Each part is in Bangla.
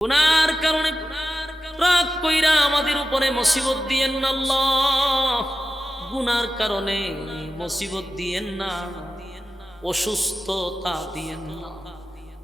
গুনার কারণে রাগ কইরা আমাদের উপরে মুসিবত দিয়েন না আল্লাহ। গুনার কারণে মুসিবত দিয়েন না, অসুস্থতা দিয়েন না।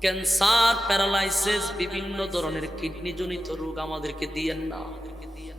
ক্যান্সার, প্যারালাইসিস, বিভিন্ন ধরনের কিডনি জনিত রোগ আমাদেরকে দিয়েন না।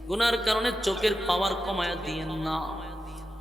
গুনার কারণে চোখের পাওয়ার কমায়া দিয়েন না।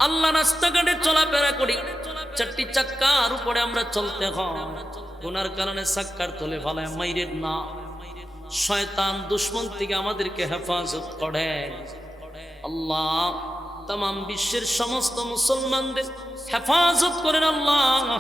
আল্লাহ রাস্তাঘাটে চলাফেরা করি, চারটি চাক্কার উপরে আমরা চলতে হয়। গুনার কারণে চাক্কার তলে ফালায় মাইরের না। শয়তান দুশ্মন থেকে আমাদেরকে হেফাজত করে। আল্লাহ তাম বিশ্বের সমস্ত মুসলমানদের হেফাজত করেন আল্লাহ।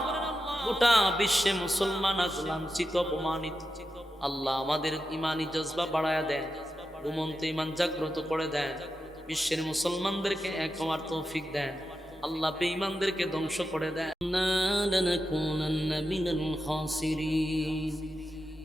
গোটা বিশ্বে মুসলমান আজ লাঞ্ছিত, অপমানিত। আল্লাহ আমাদের ইমানি জজবা বাড়ায়া দেন, ঘুমন্ত ইমান জাগ্রত করে দেন। বিশ্বের মুসলমানদেরকে এক হওয়ার তৌফিক দেন। আল্লাহ বেঈমানদেরকে ধ্বংস করে দেন।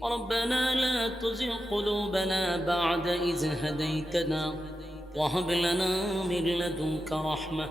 ربنا لا تزغ قلوبنا بعد إذ هديتنا وهب لنا من لدنك رحمة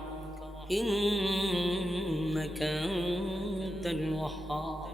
إنك أنت الوهاب.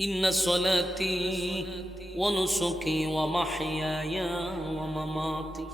إن صلاتي ونسكي ومحياي ومماتي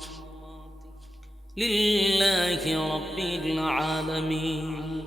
لله رب العالمين.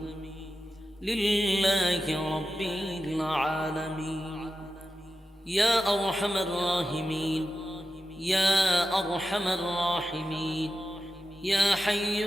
لله رب العالمين يا أرحم الراحمين يا أرحم الراحمين يا حي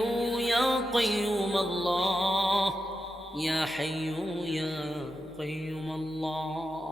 يا قيوم الله يا حي يا قيوم الله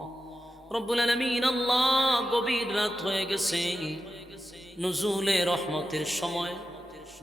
رب العالمين الله গভীর রাত হয়ে গেছে নজুলে রহমতের সময়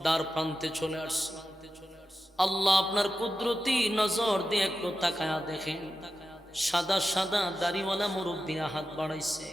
দ্বার প্রান্তে চলে আসছে আল্লাহ আপনার কুদরতি নজর দিয়ে একটু তাকায়া দেখেন। সাদা সাদা দাড়িওয়ালা মুরব্বীরা হাত বাড়াইছে।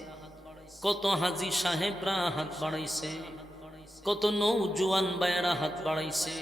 কত হাজি সাহেবরা হাত বাড়াইছে। কত নৌ জুয়ান বায়েরা হাত বাড়াইছে।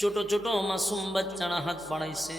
ছোট ছোট মাসুম বাচ্চারা হাত বাড়াইছে।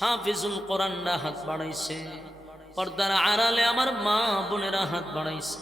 হাফিজুল কোরআনরা হাত বাড়াইছে। পর্দার আড়ালে আমার মা বোনেরা হাত বাড়াইছে।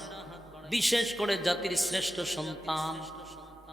বিশেষ করে জাতির শ্রেষ্ঠ সন্তান।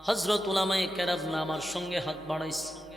হজরত উলামায়ে কেরাবনা আমার সঙ্গে হাত বাড়াইছে।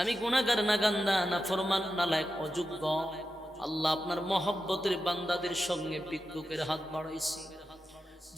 আমি গুনাগার নাগান্দা না ফরমান নালায়ক অযোগ্য। আল্লাহ আপনার মহব্বতের বান্দাদের সঙ্গে ভিক্ষুকের হাত বাড়াইছি।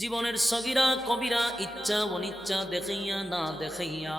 জীবনের সগিরা, কবিরা, ইচ্ছা, অনিচ্ছা দেখাইয়া, না দেখাইয়া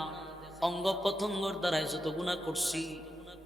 অঙ্গ প্রত্যঙ্গর দ্বারাই যত গুণা করছি,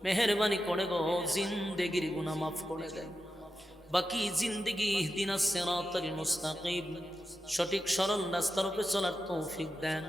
মেহরবানি করে গো, জিন্দেগির গুণা মাফ করে দেন বাকি জিন্দিগি দিনা সেরাতাল মুস্তাকিম। সঠিক সরল রাস্তার উপরে চলার তৌফিক দেন।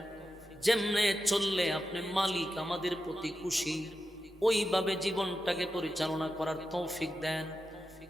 যেমনে চললে আপনি মালিক আমাদের প্রতি খুশি, ওইভাবে জীবনটাকে পরিচালনা করার তৌফিক দেন।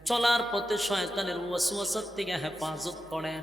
চলার পথে শয়তানের ওয়াসওয়াসার থেকে হেফাজত করেন।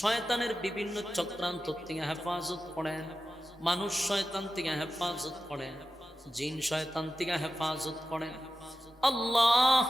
শয়তানের বিভিন্ন চক্রান্ত থেকে হেফাজত করেন। মানুষ শয়তান থেকে হেফাজত করেন, জিন শয়তান থেকে হেফাজত করেন। আল্লাহ,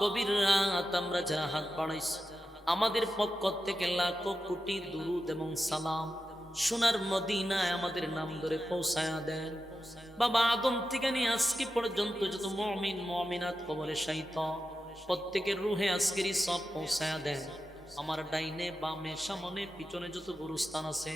গভীর রাত আমরা যারা হাত বাড়াইছি, আমাদের পক্ষ থেকে লাখো কোটি দুরুদ এবং সালাম। সোনার মদিনায় আমাদের নাম ধরে পৌঁছায়া দেন। বাবা আদম থেকে নিয়ে আজকে পর্যন্ত যত মমিন, মমিনাত, কবরে সাইত প্রত্যেকের রুহে আজকেরই সব পৌঁছায়া দেন। আমার ডাইনে, বামে, সামনে, পিছনে যত গুরুস্থান আছে,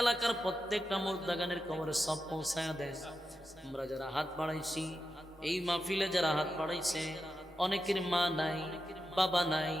এলাকার প্রত্যেকটা মুর্দাগানের কবরে সব পৌঁছায়া দেন। আমরা যারা হাত বাড়াইছি, এই মাহফিলে যারা হাত বাড়াইছে, অনেকের মা নাই, বাবা নাই,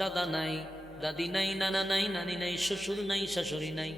দাদা নাই, দাদি নাই, নানা নাই, নানি নাই, শ্বশুর নাই, শাশুড়ি নাই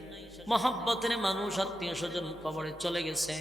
মহাব্বতের মানুষ, আত্মীয় স্বজন কবরে চলে গেছে।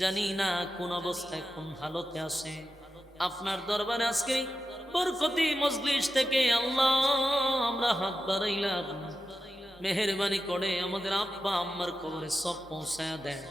জানি না কোন অবস্থায় কোন হালতে আছে। আপনার দরবারে আজকে বরকতি মজলিস থেকে আল্লাহ, আমরা হাত বাড়াইলাম। মেহরবানি করে আমাদের আব্বা আম্মার কবরে সব পৌঁছায় দেন।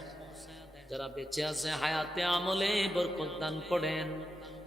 যারা বেঁচে আছে, হায়াতে আমলে বরকত দান করেন।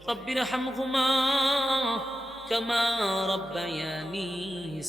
রব্বির হামহুমা কামা রব্বায়ানি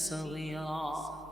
সগীরা।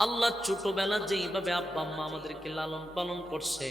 আল্লাহ ছোটবেলা যেইভাবে আব্বা আম্মা আমাদেরকে লালন পালন করছে,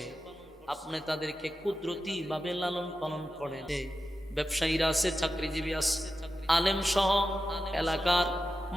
আপনি তাদেরকে কুদরতি ভাবে লালন পালন করেন। ব্যবসায়ীরা আছে, চাকরিজীবী আছে, আলেম সহ এলাকার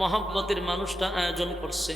মহাব্বতের মানুষটা আয়োজন করছে।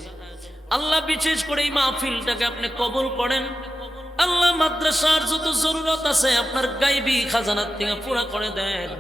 আল্লাহ বিশেষ করে এই মাহফিলটাকে আপনি কবল করেন। আল্লাহ মাদ্রাসার যত জরুরত আছে আপনার গাইবি খাজানার থেকে পুরা করে দেন।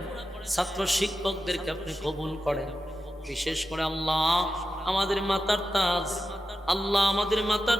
ছাত্র শিক্ষকদেরকে আপনি কবুল করেন। বিশেষ করে আল্লাহ আমাদের মাতার তাজ আল্লাহ আমাদের মাতার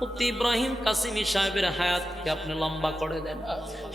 মুফতি ইব্রাহিম কাসিমি সাহেবের হায়াতকে আপনি লম্বা করে দেন।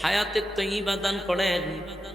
হায়াতের তৈবা দান করেন।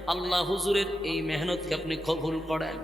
আল্লাহ হুজুরের এই মেহনতকে আপনি কবুল করেন।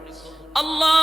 আল্লাহ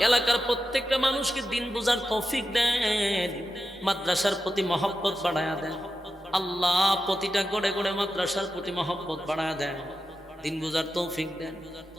এলাকার প্রত্যেকটা মানুষকে দিন বোঝার তৌফিক দেন। মাদ্রাসার প্রতি মহব্বত বাড়ায়া দেন। আল্লাহ প্রতিটা গড়ে গড়ে মাদ্রাসার প্রতি মহব্বত বাড়ায়া দেন। দিন বোঝার তৌফিক দেন।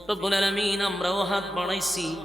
রব্বুল আলামিন আমরাও হাত বাড়াইছি।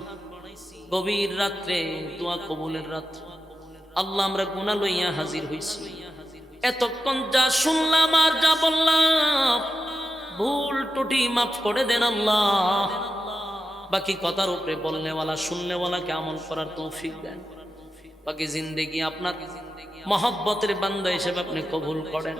গভীর রাত্রে, দোয়া কবুলের রাত্রে। আল্লাহ আমরা গুণা লইয়া হাজির হইছি। এতক্ষণ যা শুনলাম আর যা বললাম, ভুল টুটি মাফ করে দেন আল্লাহ। বাকি কথার উপরে বলনেওয়ালা, শুননেওয়ালাকে আমল করার তৌফিক দেন। বাকি জিন্দেগি আপনার মহব্বতের বান্দা হিসেবে আপনি কবুল করেন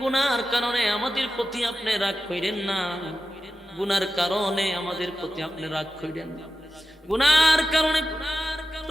গুনার কারণে আমাদের প্রতি আপনি রাগ কইরেন না। গুনার কারণে আমাদের প্রতি আপনি রাগ কইরেন না। গুনার কারণে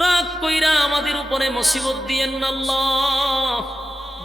রাগ কইরা আমাদের উপরে মুসিবত দিয়েন না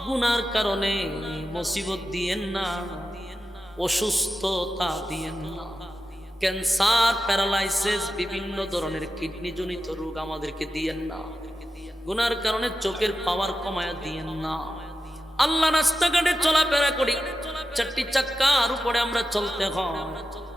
গুনার কারণে মুসিবত দিয়েন না, অসুস্থতা দিয়েন না। ক্যান্সার, প্যারালাইসিস, বিভিন্ন ধরনের কিডনি জনিত রোগ আমাদেরকে দিয়েন না। গুনার কারণে চোখের পাওয়ার কমায়া দিয়েন না। আল্লাহ রাস্তাঘাটে চলাফেরা করি, চারটি চাক্কার উপরে আমরা চলতে হয়।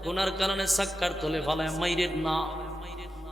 গুনার কারণে চাক্কার তলে ফালায় মাইরের না।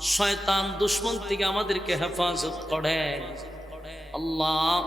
শয়তান দুশ্মন থেকে আমাদেরকে হেফাজত করে। আল্লাহ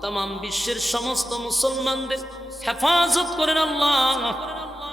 তাম বিশ্বের সমস্ত মুসলমানদের হেফাজত করেন আল্লাহ।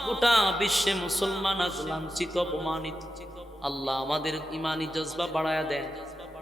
গোটা বিশ্বে মুসলমান আজ লাঞ্ছিত, অপমানিত। আল্লাহ আমাদের ইমানি জজবা বাড়ায়া দেন,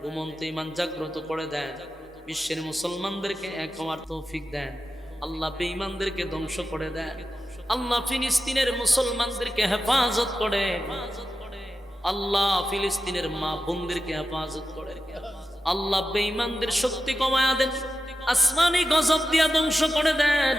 ঘুমন্ত ইমান জাগ্রত করে দেন। বিশ্বের মুসলমানদেরকে এক হওয়ার তৌফিক দেন। আল্লাহ বেঈমানদেরকে ধ্বংস করে দেন। আল্লাহ ফিলিস্তিনের মুসলমানদেরকে হেফাজত করে। আল্লাহ ফিলিস্তিনের মা বোনদেরকে হেফাজত করে আল্লাহ বেঈমানদের শক্তি কমায়া দেন, আসমানি গজব দিয়া ধ্বংস করে দেন।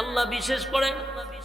আল্লাহ বিশেষ করে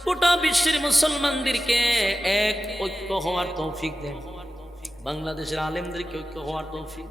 গোটা বিশ্বের মুসলমানদেরকে এক ঐক্য হওয়ার তৌফিক দেন। বাংলাদেশের আলেমদেরকে ঐক্য হওয়ার তৌফিক।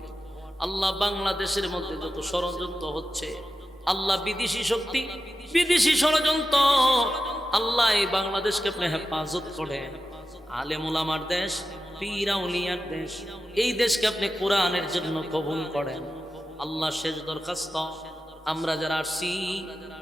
আল্লাহ বাংলাদেশের মধ্যে যত ষড়যন্ত্র হচ্ছে, আল্লাহ বিদেশি শক্তি, বিদেশি ষড়যন্ত্র, আল্লাহ এই বাংলাদেশকে আপনি হেফাজত করেন। আলেমুল আমার পীরাউলিয়ার দেশ। এই দেশকে আপনি কোরআনের জন্য কবুল করেন। আল্লাহ শেষ দরখাস্ত, আমরা যারা আসছি,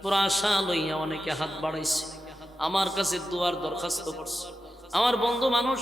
তোরা আশা লইয়া অনেকে হাত বাড়াইছে। আমার কাছে দুয়ার দরখাস্ত করছে। আমার বন্ধু মানুষ,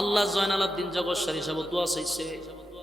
আল্লাহ জয়নাল আব্দিন জগৎসার হিসাবে দোয়া চাইছে।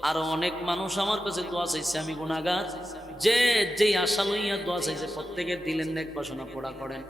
আরও অনেক মানুষ আমার কাছে দোয়া চাইছে, আমি গুণাগার যে, যেই আশা লইয়া দোয়া চাইছে প্রত্যেকে দিলেন নেক বাসনা পোড়া করেন।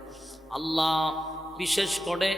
আল্লাহ বিশেষ করে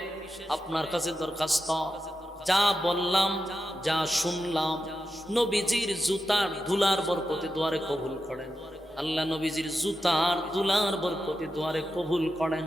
আপনার কাছে দরখাস্ত যা বললাম যা শুনলাম নবীজির জুতার ধুলার বরকতে দোয়ারে কবুল করেন আল্লাহ নবীজির জুতার দুলার বরকতে দোয়ারে কবুল করেন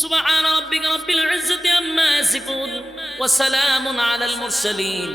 সুবহান রাব্বিকা রাব্বিল ইজ্জাতি আম্মা ইয়াসিফুন ওয়া সালামুন আলাল মুরসালিন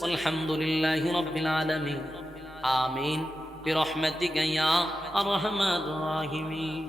والحمدلله رب العالمين آمين برحمتك يا أرحم الراحمين